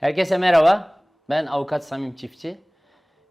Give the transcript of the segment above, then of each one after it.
Herkese merhaba. Ben avukat Samim Çiftçi.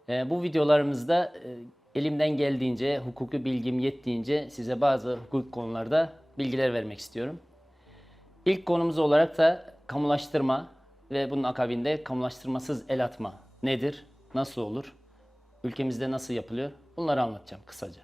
Ee, bu videolarımızda e, elimden geldiğince, hukuki bilgim yettiğince size bazı hukuk konularda bilgiler vermek istiyorum. İlk konumuz olarak da kamulaştırma ve bunun akabinde kamulaştırmasız el atma nedir, nasıl olur, ülkemizde nasıl yapılıyor bunları anlatacağım kısaca.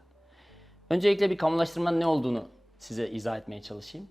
Öncelikle bir kamulaştırmanın ne olduğunu size izah etmeye çalışayım.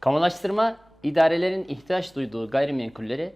Kamulaştırma, idarelerin ihtiyaç duyduğu gayrimenkulleri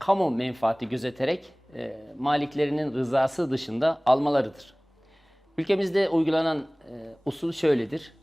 kamu menfaati gözeterek e, maliklerinin rızası dışında almalarıdır. Ülkemizde uygulanan e, usul şöyledir.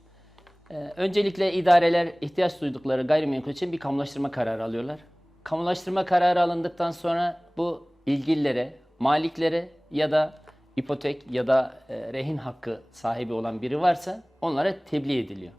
E, öncelikle idareler ihtiyaç duydukları gayrimenkul için bir kamulaştırma kararı alıyorlar. Kamulaştırma kararı alındıktan sonra bu ilgililere, maliklere ya da ipotek ya da e, rehin hakkı sahibi olan biri varsa onlara tebliğ ediliyor.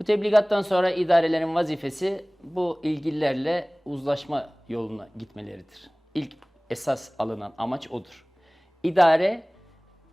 Bu tebligattan sonra idarelerin vazifesi bu ilgililerle uzlaşma yoluna gitmeleridir. İlk esas alınan amaç odur. İdare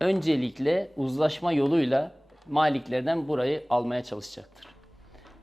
öncelikle uzlaşma yoluyla maliklerden burayı almaya çalışacaktır.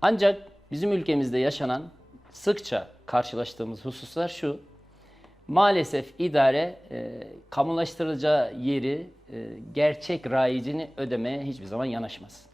Ancak bizim ülkemizde yaşanan sıkça karşılaştığımız hususlar şu. Maalesef idare e, kamulaştırılacağı yeri e, gerçek rayicini ödemeye hiçbir zaman yanaşmaz.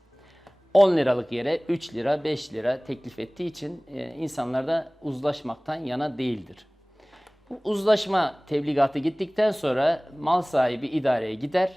10 liralık yere 3 lira 5 lira teklif ettiği için e, insanlar da uzlaşmaktan yana değildir. Bu uzlaşma tebligatı gittikten sonra mal sahibi idareye gider.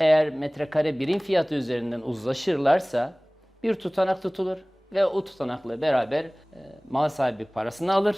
Eğer metrekare birim fiyatı üzerinden uzlaşırlarsa bir tutanak tutulur ve o tutanakla beraber e, mal sahibi parasını alır.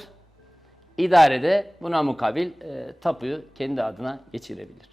İdare de buna mukabil e, tapuyu kendi adına geçirebilir.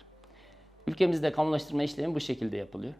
Ülkemizde kamulaştırma işlemi bu şekilde yapılıyor.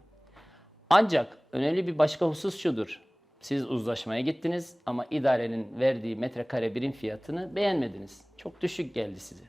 Ancak önemli bir başka husus şudur. Siz uzlaşmaya gittiniz ama idarenin verdiği metrekare birim fiyatını beğenmediniz. Çok düşük geldi size.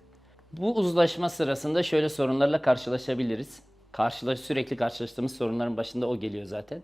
Bu uzlaşma sırasında şöyle sorunlarla karşılaşabiliriz. Karşılaş, sürekli karşılaştığımız sorunların başında o geliyor zaten.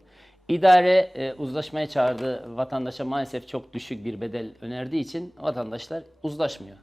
İdare e, uzlaşmaya çağırdığı vatandaşa maalesef çok düşük bir bedel önerdiği için vatandaşlar uzlaşmıyor.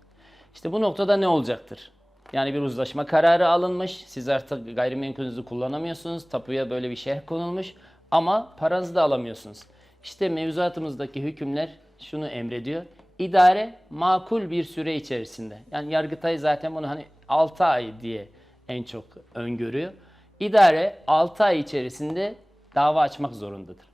İşte bu noktada ne olacaktır? Yani bir uzlaşma kararı alınmış. Siz artık gayrimenkulünüzü kullanamıyorsunuz. Tapuya böyle bir şerh konulmuş. Ama paranızı da alamıyorsunuz. İşte mevzuatımızdaki hükümler şunu emrediyor. İdare makul bir süre içerisinde. Yani Yargıtay zaten bunu hani 6 ay diye en çok öngörüyor. İdare 6 ay içerisinde dava açmak zorundadır.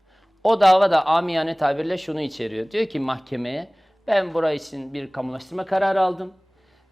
O dava da amiyane tabirle şunu içeriyor. Diyor ki mahkemeye ben burayı için bir kamulaştırma kararı aldım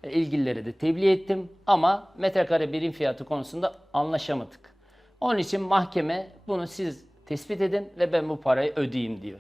e, ilgilileri de tebliğ ettim ama metrekare birim fiyatı konusunda anlaşamadık. Onun için mahkeme bunu siz tespit edin ve ben bu parayı ödeyeyim diyor.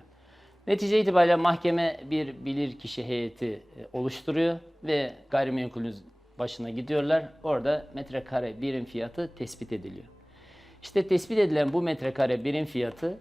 Netice itibariyle mahkeme bir bilirkişi heyeti e, oluşturuyor ve gayrimenkulün başına gidiyorlar. Orada metrekare birim fiyatı tespit ediliyor. İşte tespit edilen bu metrekare birim fiyatı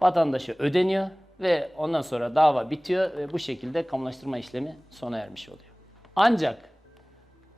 vatandaşa ödeniyor ve ondan sonra dava bitiyor ve bu şekilde kamulaştırma işlemi sona ermiş oluyor. Ancak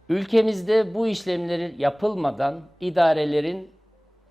ülkemizde bu işlemleri yapılmadan idarelerin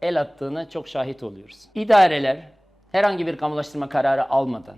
el attığına çok şahit oluyoruz. İdareler herhangi bir kamulaştırma kararı almadan,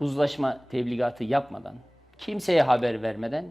uzlaşma tebligatı yapmadan, kimseye haber vermeden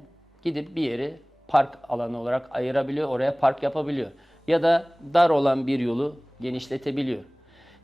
gidip bir yeri park alanı olarak ayırabiliyor, oraya park yapabiliyor. Ya da dar olan bir yolu genişletebiliyor.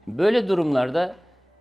Böyle durumlarda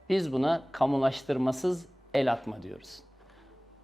biz buna kamulaştırmasız el atma diyoruz.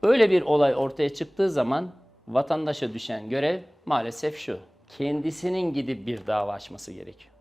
Öyle bir olay ortaya çıktığı zaman vatandaşa düşen görev maalesef şu. Kendisinin gidip bir dava açması gerekiyor.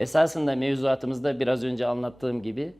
Esasında mevzuatımızda biraz önce anlattığım gibi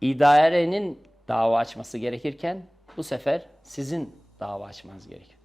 idarenin dava açması gerekirken bu sefer sizin dava açmanız gerekiyor.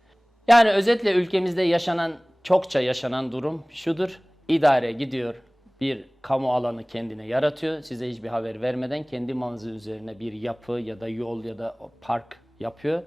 Yani özetle ülkemizde yaşanan, çokça yaşanan durum şudur. İdare gidiyor bir kamu alanı kendine yaratıyor. Size hiçbir haber vermeden kendi malınızın üzerine bir yapı ya da yol ya da park yapıyor.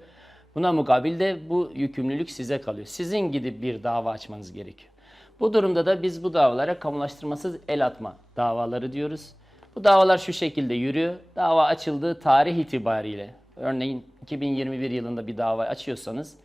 Buna mukabil de bu yükümlülük size kalıyor. Sizin gidip bir dava açmanız gerekiyor. Bu durumda da biz bu davalara kamulaştırmasız el atma davaları diyoruz. Bu davalar şu şekilde yürüyor. Dava açıldığı tarih itibariyle, örneğin 2021 yılında bir dava açıyorsanız,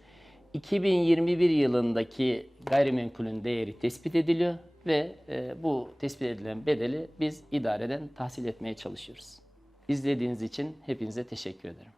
2021 yılındaki gayrimenkulün değeri tespit ediliyor ve e, bu tespit edilen bedeli biz idareden tahsil etmeye çalışıyoruz. İzlediğiniz için hepinize teşekkür ederim.